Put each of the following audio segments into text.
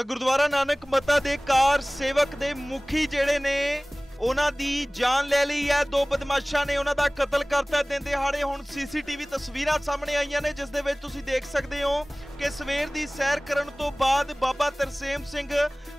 ਤਾਂ ਗੁਰਦੁਆਰਾ ਨਾਨਕ ਮਤਾ ਦੇ ਕਾਰ ਸੇਵਕ ਦੇ ਮੁਖੀ ਜਿਹੜੇ ਨੇ, ਉਹਨਾਂ ਦੀ ਜਾਨ ਲੈ ਲਈ ਹੈ। ਦੋ ਬਦਮਾਸ਼ਾਂ ਨੇ ਉਹਨਾਂ ਦਾ ਕਤਲ ਕਰਤਾ। ਦਿਨ ਦਿਹਾੜੇ ਹੁਣ ਸੀਸੀਟੀਵੀ ਤਸਵੀਰਾਂ ਸਾਹਮਣੇ ਆਈਆਂ ਨੇ, ਜਿਸ ਦੇ ਵਿੱਚ ਤੁਸੀਂ ਦੇਖ ਸਕਦੇ ਹੋ ਕਿ ਸਵੇਰ ਦੀ ਸੈਰ ਕਰਨ ਤੋਂ ਬਾਅਦ ਬਾਬਾ ਤਰਸੇਮ ਸਿੰਘ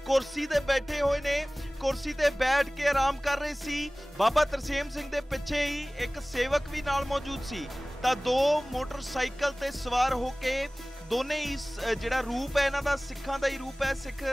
ਕੁਰਸੀ ਤੇ ਬੈਠੇ ਹੋਏ ਨੇ। ਕੁਰਸੀ ਤੇ ਬੈਠ ਕੇ ਆਰਾਮ ਕਰ ਰਹੇ ਸੀ। ਬਾਬਾ ਤਰਸੇਮ ਸਿੰਘ ਦੇ ਪਿੱਛੇ ਹੀ ਇੱਕ ਸੇਵਕ ਵੀ ਨਾਲ ਮੌਜੂਦ ਸੀ। ਤਾਂ ਦੋ ਮੋਟਰਸਾਈਕਲ ਤੇ ਸਵਾਰ ਹੋ ਕੇ ਦੋਨੇ ਹੀ ਜਿਹੜਾ ਰੂਪ ਹੈ ਇਹਨਾਂ ਦਾ, ਸਿੱਖਾਂ ਦਾ ਹੀ ਰੂਪ ਹੈ, ਸਿੱਖ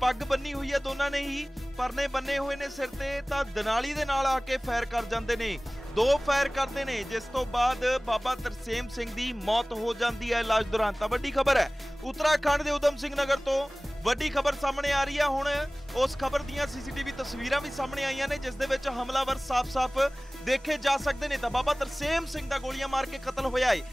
ਪੱਗ ਬੰਨੀ ਹੋਈ ਹੈ ਦੋਨਾਂ ਨੇ ਹੀ, ਪਰਨੇ ਬੰਨੇ ਹੋਏ ਨੇ ਸਿਰ ਤੇ, ਤਾਂ ਦਨਾਲੀ ਦੇ ਨਾਲ ਆ ਕੇ ਫਾਇਰ ਕਰ ਜਾਂਦੇ ਨੇ। ਦੋ ਫਾਇਰ ਕਰਦੇ ਨੇ, ਜਿਸ ਤੋਂ ਬਾਅਦ ਬਾਬਾ ਤਰਸੇਮ ਸਿੰਘ ਦੀ ਮੌਤ ਹੋ ਜਾਂਦੀ ਹੈ, ਇਲਾਜ ਦੌਰਾਨ। ਤਾਂ ਵੱਡੀ ਖਬਰ ਹੈ, ਉੱਤਰਾਖੰਡ ਦੇ ਉਦਮ ਸਿੰਘ ਨਗਰ ਤੋਂ ਵੱਡੀ ਖਬਰ ਸਾਹਮਣੇ ਆ ਰਹੀ ਹੈ। ਹੁਣ ਉਸ ਖਬਰ ਦੀਆਂ ਸੀਸੀਟੀਵੀ ਤਸਵੀਰਾਂ ਵੀ ਸਾਹਮਣੇ ਆਈਆਂ ਨੇ, ਜਿਸ ਦੇ ਵਿੱਚ ਹਮਲਾਵਰ ਸਾਫ਼-ਸਾਫ਼ ਦੇਖੇ ਜਾ ਸਕਦੇ ਨੇ। ਤਾਂ ਬਾਬਾ ਤਰਸੇਮ ਸਿੰਘ ਦਾ ਗੋਲੀਆਂ ਮਾਰ ਕੇ ਕਤਲ ਹੋਇਆ ਹੈ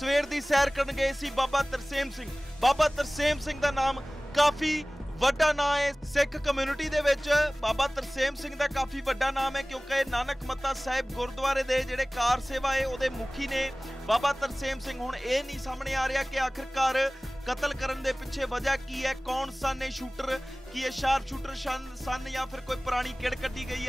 ਸਵੇਰ ਦੀ ਸੈਰ ਕਰਨ ਗਏ ਸੀ ਬਾਬਾ ਤਰਸੇਮ ਸਿੰਘ। ਬਾਬਾ ਤਰਸੇਮ ਸਿੰਘ ਦਾ ਨਾਮ ਕਾਫੀ ਵੱਡਾ ਨਾਂ ਹੈ ਸਿੱਖ ਕਮਿਊਨਿਟੀ ਦੇ ਵਿੱਚ ਬਾਬਾ ਤਰਸੇਮ ਸਿੰਘ ਦਾ ਕਾਫੀ ਵੱਡਾ ਨਾਮ ਹੈ ਕਿਉਂਕਿ ਨਾਨਕ ਮੱਤਾ ਸਾਹਿਬ ਗੁਰਦੁਆਰੇ ਦੇ ਜਿਹੜੇ ਕਾਰ ਸੇਵਾ ਹੈ ਉਹਦੇ ਮੁਖੀ ਨੇ ਬਾਬਾ ਤਰਸੇਮ ਸਿੰਘ। ਹੁਣ ਇਹ ਨਹੀਂ ਸਾਹਮਣੇ ਆ ਰਿਹਾ ਕਿ ਆਖਿਰਕਾਰ ਕਤਲ ਕਰਨ ਦੇ ਪਿੱਛੇ ਵਜ੍ਹਾ ਕੀ ਹੈ? ਕੌਣ ਸਨ ਇਹ ਸ਼ੂਟਰ? ਕੀ ਇਹ ਸ਼ਾਰਪ ਸ਼ੂਟਰ ਸਨ ਜਾਂ ਫਿਰ ਕੋਈ ਪੁਰਾਣੀ ਕਿੜ ਕੱਢੀ ਗਈ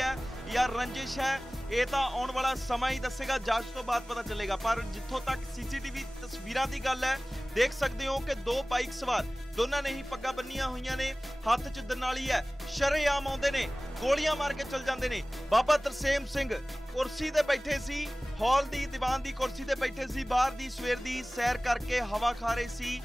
ਹੈ ਜਾਂ ਰੰਜਿਸ਼ ਹੈ? ਇਹ ਤਾਂ ਆਉਣ ਵਾਲਾ ਸਮਾਂ ਹੀ ਦੱਸੇਗਾ, ਜਾਂਚ ਤੋਂ ਬਾਅਦ ਪਤਾ ਚੱਲੇਗਾ। ਪਰ ਜਿੱਥੋਂ ਤੱਕ ਸੀਸੀਟੀਵੀ ਤਸਵੀਰਾਂ ਦੀ ਗੱਲ ਹੈ, ਦੇਖ ਸਕਦੇ ਹੋ ਕਿ ਦੋ ਬਾਈਕ ਸਵਾਰ, ਦੋਨਾਂ ਨੇ ਹੀ ਪੱਗਾਂ ਬੰਨੀਆਂ ਹੋਈਆਂ ਨੇ, ਹੱਥ 'ਚ ਦਨਾਲੀ ਹੈ, ਸ਼ਰੇਆਮ ਆਉਂਦੇ ਨੇ, ਗੋਲੀਆਂ ਮਾਰ ਕੇ ਚਲ ਜਾਂਦੇ ਨੇ। ਬਾਬਾ ਤਰਸੇਮ ਸਿੰਘ ਕੁਰਸੀ ਤੇ ਬੈਠੇ ਸੀ, ਹਾਲ ਦੀ ਦੀਵਾਨ ਦੀ ਕੁਰਸੀ ਤੇ ਬੈਠੇ ਸੀ, ਬਾਹਰ ਦੀ ਸਵੇਰ ਦੀ ਸੈਰ ਕਰਕੇ ਹਵਾ ਖਾ ਰਹੇ ਸੀ।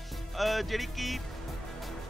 ਜਿਹੜੀ ਕਿ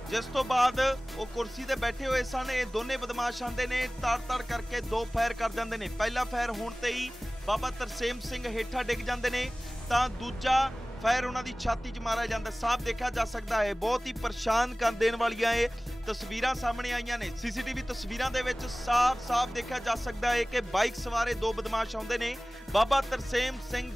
ਜਿਸ ਤੋਂ ਬਾਅਦ ਉਹ ਕੁਰਸੀ ਤੇ ਬੈਠੇ ਹੋਏ ਸਨ, ਇਹ ਦੋਨੇ ਬਦਮਾਸ਼ ਆਂਦੇ ਨੇ ਤੜ ਤੜ ਕਰਕੇ ਦੋ ਫਾਇਰ ਕਰ ਜਾਂਦੇ ਨੇ। ਪਹਿਲਾ ਫਾਇਰ ਹੋਣ ਤੇ ਹੀ ਬਾਬਾ ਤਰਸੇਮ ਸਿੰਘ ਹੇਠਾਂ ਡਿੱਗ ਜਾਂਦੇ ਨੇ, ਤਾਂ ਦੂਜਾ ਫਾਇਰ ਉਹਨਾਂ ਦੀ ਛਾਤੀ 'ਚ ਮਾਰਿਆ ਜਾਂਦਾ। ਸਾਫ਼ ਦੇਖਿਆ ਜਾ ਸਕਦਾ ਹੈ, ਬਹੁਤ ਹੀ ਪਰੇਸ਼ਾਨ ਕਰ ਦੇਣ ਵਾਲੀਆਂ ਇਹ ਤਸਵੀਰਾਂ ਸਾਹਮਣੇ ਆਈਆਂ ਨੇ। ਸੀਸੀਟੀਵੀ ਤਸਵੀਰਾਂ ਦੇ ਵਿੱਚ ਸਾਫ਼-ਸਾਫ਼ ਦੇਖਿਆ ਜਾ ਸਕਦਾ ਹੈ ਕਿ ਬਾਈਕ ਸਵਾਰੇ ਦੋ ਬਦਮਾਸ਼ ਆਉਂਦੇ ਨੇ। ਬਾਬਾ ਤਰਸੇਮ ਸਿੰਘ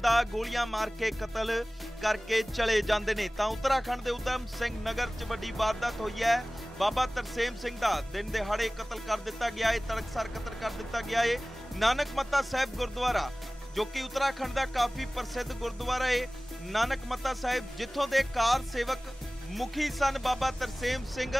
ਦਾ ਗੋਲੀਆਂ ਮਾਰ ਕੇ ਕਤਲ ਕਰਕੇ ਚਲੇ ਜਾਂਦੇ ਨੇ। ਤਾਂ ਉੱਤਰਾਖੰਡ ਦੇ ਉਦਮ ਸਿੰਘ ਨਗਰ 'ਚ ਵੱਡੀ ਵਾਰਦਾਤ ਹੋਈ ਹੈ। ਬਾਬਾ ਤਰਸੇਮ ਸਿੰਘ ਦਾ ਦਿਨ ਦਿਹਾੜੇ ਕਤਲ ਕਰ ਦਿੱਤਾ ਗਿਆ ਹੈ, ਤੜਕਸਰ ਕਤਲ ਕਰ ਦਿੱਤਾ ਗਿਆ ਹੈ। ਨਾਨਕ ਮੱਤਾ ਸਾਹਿਬ ਗੁਰਦੁਆਰਾ, ਜੋ ਕਿ ਉੱਤਰਾਖੰਡ ਦਾ ਕਾਫੀ ਪ੍ਰਸਿੱਧ ਗੁਰਦੁਆਰਾ ਹੈ। ਨਾਨਕ ਮੱਤਾ ਸਾਹਿਬ ਜਿੱਥੋਂ ਦੇ ਕਾਰ ਸੇਵਕ ਮੁਖੀ ਸਨ ਬਾਬਾ ਤਰਸੇਮ ਸਿੰਘ।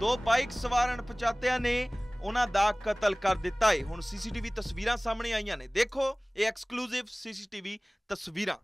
ਦੋ ਬਾਈਕ ਸਵਾਰ ਅਣਪਛਾਤਿਆਂ ਨੇ ਉਹਨਾਂ ਦਾ ਕਤਲ ਕਰ ਦਿੱਤਾ ਹੈ ਹੁਣ ਸੀਸੀਟੀਵੀ ਤਸਵੀਰਾਂ ਸਾਹਮਣੇ ਆਈਆਂ ਨੇ। ਦੇਖੋ, ਇਹ ਐਕਸਕਲੂਸਿਵ ਸੀਸੀਟੀਵੀ ਤਸਵੀਰਾਂ।